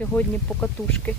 Сьогодні покатушки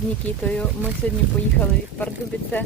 з Нікітою. Ми сьогодні поїхали в Пардубіце.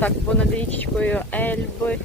Так, понад річкою Ельби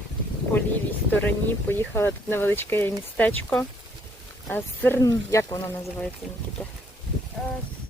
по лівій стороні. Поїхали тут невеличке містечко. Сирн, як воно називається, Нікіта?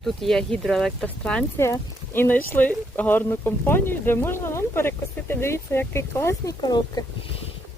Тут є гідроелектростанція і знайшли гарну компанію, де можна нам перекусити. Дивіться, які класні коробки.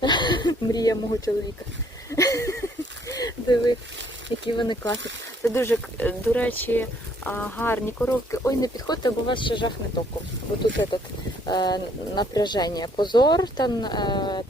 Мрія мого чоловіка. Диви, які вони класні. Це дуже, е, до речі, гарні коробки. Ой, не підходьте, бо вас ще жахне током. Бо тут е, напряження. Позор там е,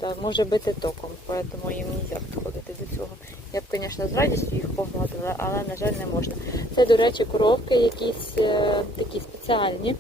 та може бити током, тому їм не можна підходити до цього. Я б, звісно, з радістю їх погладила, але, на жаль, не можна. Це, до речі, коробки якісь е, такі спеціальні,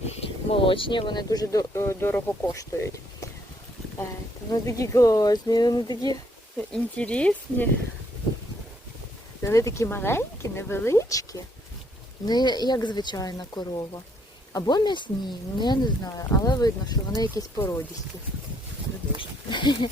молочні, вони дуже е, дорого коштують. Е, Вони такі класні, вони такі інтересні. Вони такі маленькі, невеличкі. Не як звичайна корова. Або м'ясні, ну я не знаю, але видно, що вони якісь породісті.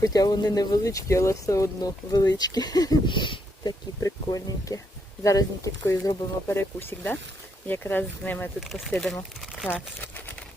Хоча вони невеличкі, але все одно величкі. Такі прикольненькі. Зараз з Нікіткою зробимо перекусик, да? Якраз з ними тут посидимо. Клас.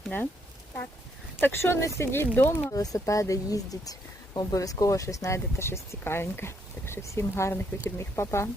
Да? Так. Так що не сидіть вдома, велосипеди їздять, обов'язково щось знайдете, щось цікавеньке. Так що всім гарних вихідних, Па-па.